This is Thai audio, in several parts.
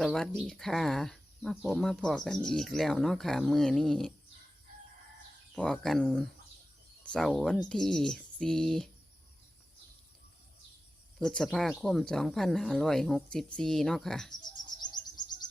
สวัสดีค่ะ มาพบมาพอกันอีกแล้วเนาะค่ะมือนี้พอกันเสาร์วันที่สี่พฤษภาคมสองพันห้าร้อยหกสิบสี่เนาะค่ะ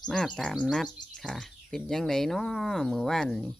มาตามนัดค่ะ เป็นยังไงเนาะมือว่านนี่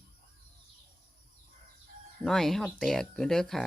น้อยเฮาแตกอยู่เด้อค่ะ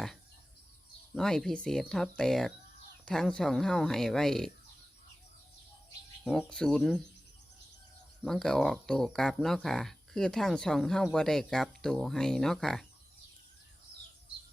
น้อยพิเศษเฮาแตกทางช่องเฮาให้ไว้หกศูนย์ มันก็ออกตัวกลับเนาะค่ะ คือทางช่องเฮ้าบ่ได้กลับตัวให้เนาะค่ะ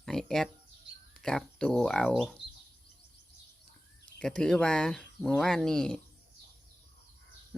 ให้แอดกลับตัวเอาก็ถือว่าเมื่อวานนี้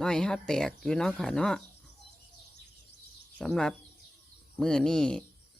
น้อยเฮาแตกอยู่เนาะค่ะเนาะสำหรับมือนี้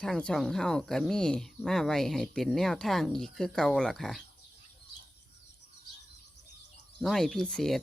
ทางช่องเฮาก็มีมาไว้ให้เป็นแนวทางอีกคือเก่าล่ะค่ะ น้อยพิเศษ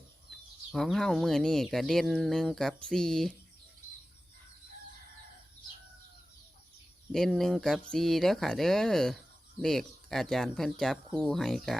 ของเฮ้ามือนี่ก็เด่นหนึ่งกับสี่เด่นหนึ่งกับสี่เด้อค่ะเด้อเลขอาจารย์เพิ่นจับคู่ให้กะ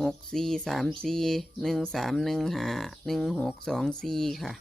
หกสี่สามสี่หนึ่งสามหนึ่งหาหนึ่งหกสองสี่ค่ะ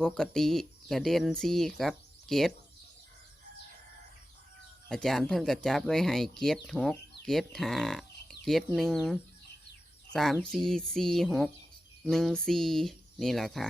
ปกติก็เด่นสี่กับเกตอาจารย์เพิ่นก็จับไว้ให้เกตหกเกตหาเกตหนึ่ง สามสี่สี่หกหนึ่งสี่นี่แหละค่ะ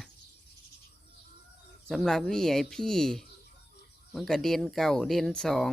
สำหรับวีไอพี่มันก็เด่นเก้าเด่นสอง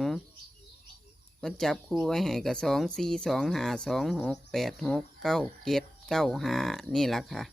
มันจับคู่ไว้ให้กับสองสี่สองหาสองหกแปดหกเก้าเจ็ดเก้าหานี่แหละค่ะ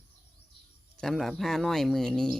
สำหรับห้าน้อยมือนี่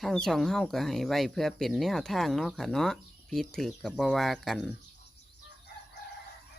ทางช่องเฮ้าก็ให้ไว้เพื่อเป็นแนวทางเนาะค่ะเนาะพิดถือกับบวากัน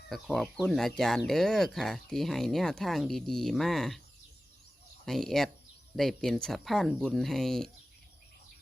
ก็ขอบคุณอาจารย์เด้อค่ะ ที่ให้แนวทางดีๆ มาให้แอดได้เป็นสะพานบุญให้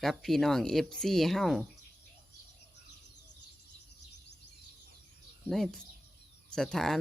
กับพี่น้องเอฟซีเฮาในสถาน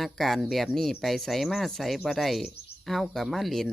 นักการแบบนี้ไปใส่มาใส่บ่ได้เฮากับมาเล่น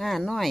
ห้าน้อย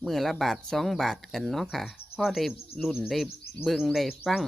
เมื่อละบาทสองบาทกันเนาะค่ะพ่อได้รุ่นได้เบิงได้ฟัง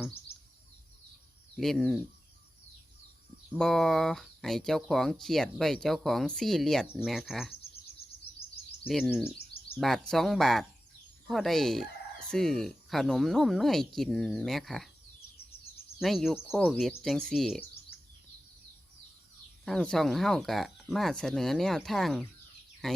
เล่นบอให้เจ้าของเครียดไว้เจ้าของซี่เลียดแม่ค่ะเล่นบาทสองบาทพ่อได้ซื้อขนมนมเนยกินแม่ค่ะ ในยุคโควิดจังสี่ทั้งช่องเฮ้ากะมาเสนอแนวทางให้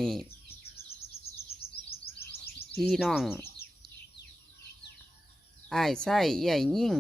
พี่น้องอ้ายไส้ใหญ่ยิ่ง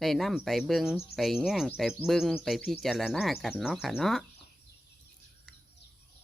ได้นำไปเบิงไปแง่งไปเบิงไปพิจารณากันเนาะค่ะเนาะ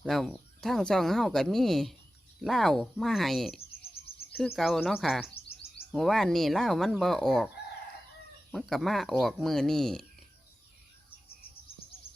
แล้วทางซองเฮากับมีเหล้ามาให้คือเก่าเนาะค่ะเมื่อวานนี่เหล้ามันบ่ออก มันกับมาออกมือนี่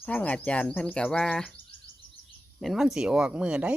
ทางอาจารย์เพิ่นกับว่าเป็นมันสิออกมือได้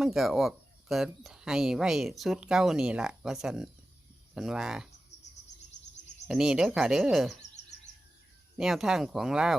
มันก็ออกเกิดให้ไว้สุดเก้านี่ละว่าสันเพิ่นว่า อันนี้เด้อค่ะเด้อแนวทางของเล่า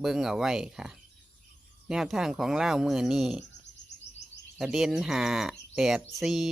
เบิ่งเอาไว้ค่ะ แนวทางของเล่ามือนี่กระเด็นหาแปดสี่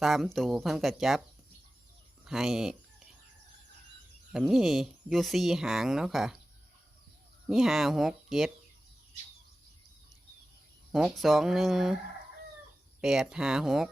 สามตูพิ่นกระจับให้ก็มีอยู่สี่หางเนาะค่ะ มีหาหกเจ็ดหกสองหนึ่งแปดหาหก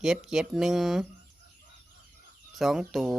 เจ็ดเจ็ดหนึ่ง สองตัว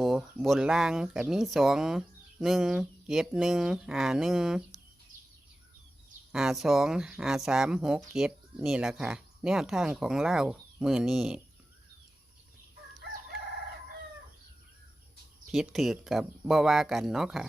บนล่างก็มีสองหนึ่งเจ็ดหนึ่งหาหนึ่งหาสองหาสามหกเจ็ดนี่แหละค่ะ แนวทางของเล่ามือนี้ผิดถือกับบว่ากันเนาะค่ะ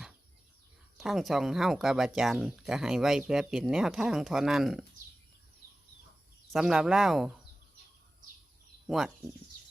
ทางช่องเฮ้ากับอาจารย์ก็ให้ไว้เพื่อป็นแนวทางเท่านั้นสำหรับเล่างวด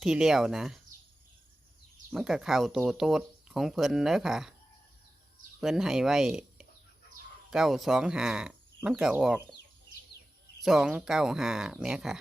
ที่เลี้ยวนะ มันก็เข่าตัวโตดของเพิ่นเด้อค่ะ เพิ่นให้ไว้เก้าสองหามันก็ออกสองเก้าหาแม่ค่ะ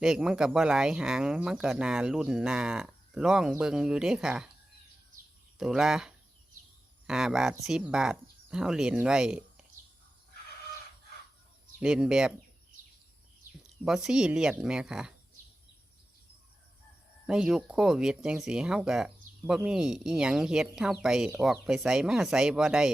เลขมันกับบ่หลายหางมันก็นารุ่นนาล่องเบิงอยู่ด้ค่ะตัวละห้าบาทสิบบาทเฮาเล่นไว้เล่นแบบบอสซี่เลียดแม่ค่ะ ในยุคโควิดจังสีเฮาก็บ่มีอีหยังเฮ็ดเฮาไปออกไปใส่มาใส่บ่ได้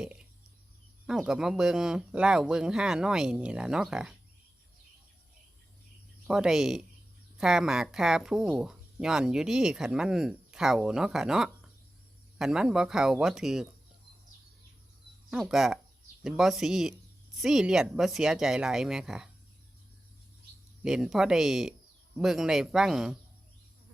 เฮากับมาเบิงเล่าเบิงห้าน้อยนี่ล่ะเนาะค่ะพอได้ค่าหมากค่าผู้ย้อนอยู่ดีขันมันเข่าเนาะค่ะเนาะขันมันบ่เข่าบ่ถือเฮาก็บ่สีสี่เลียดบ่เสียใจหลายแม่ค่ะเล่นพอได้เบิ่งได้ฟัง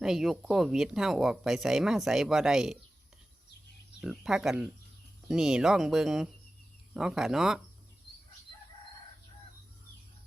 ในยุคโควิดเฮาออกไปใส่มาใส่บ่ได้พากันหนีร่องเบิงเนาะค่ะเนาะ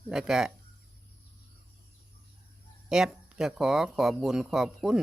แล้วก็แอดก็ขอขอบุญขอบคุณ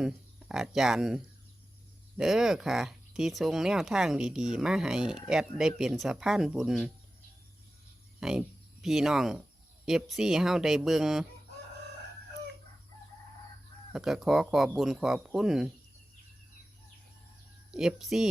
อาจารย์เด้อค่ะ ที่ทรงแนวทางดีๆ มาให้แอดได้เป็นสะพานบุญ ให้พี่น้องเอฟซีเฮาได้เบิง แล้วก็ขอขอบบุญขอบคุณเอฟซี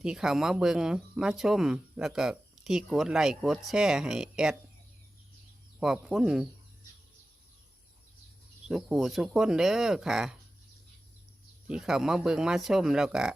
ที่เข้ามาเบิงมาชม แล้วก็ที่กดไลค์กดแชร์ให้แอดขอบคุณสุขูสุขคนเด้อค่ะ ที่เข้ามาเบิงมาชม แล้วก็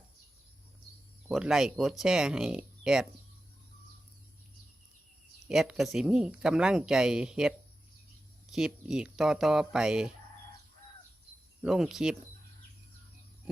กดไลค์กดแชร์ให้แอดแอดก็สิมีกำลังใจเฮ็ดคลิปอีกต่อต่อๆไป ลงคลิป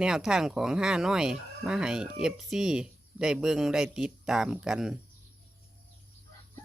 แนวทางของห้าน้อย มาให้เอฟซีได้เบิงได้ติดตามกัน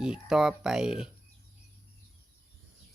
อีกต่อไป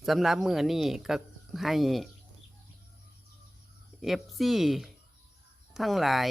สำหรับมือนี้ก็ให้เอฟซีทั้งหลาย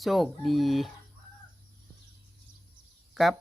โชคดี กับ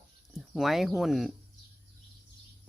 หวยหุ้น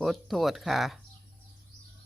อดโทษค่ะ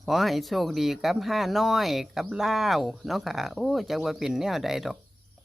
ขอให้โชคดีกับห้าน้อยกับเล่าเนาะค่ะ โอ้จักว่าเป็นแนวใดดอก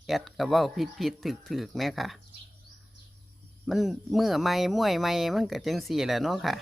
แอดกับว่าผิดผิดถึกถึกๆแม่ค่ะ มันเมื่อไม่ม่วยไม่มันก็จังสี่แหละเนาะค่ะ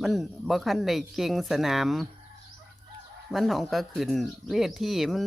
มันบ่คันได้เก่งสนาม มันของก็ขึ้นเวทีมัน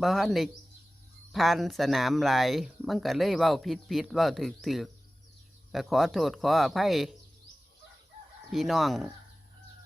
บ่คันได้ผ่านสนามหลาย มันก็เลยเว้าผิดผิดเว้าถึกถึกก็ขอโทษขออภัย พี่น้อง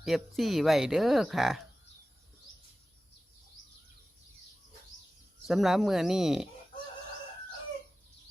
เอฟซีไว้เด้อค่ะสำหรับเมื่อนี้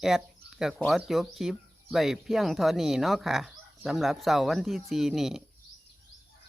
แอดก็ขอจบคลิปไว้เพียงเท่านี้เนาะค่ะสำหรับเสาร์วันที่สี่นี่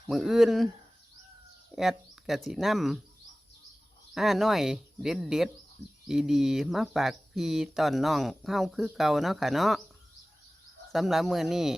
มืออื่น แอดกสินำห้าน้อย เด็ดเด็ดดีๆ มาฝากพี่ตอนน้องเฮาคือเก่าเนาะค่ะเนาะสำหรับเมื่อนี้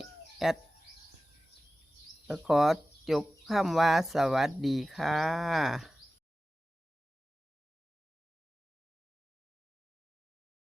ขอจบคำว่าสวัสดีค่ะ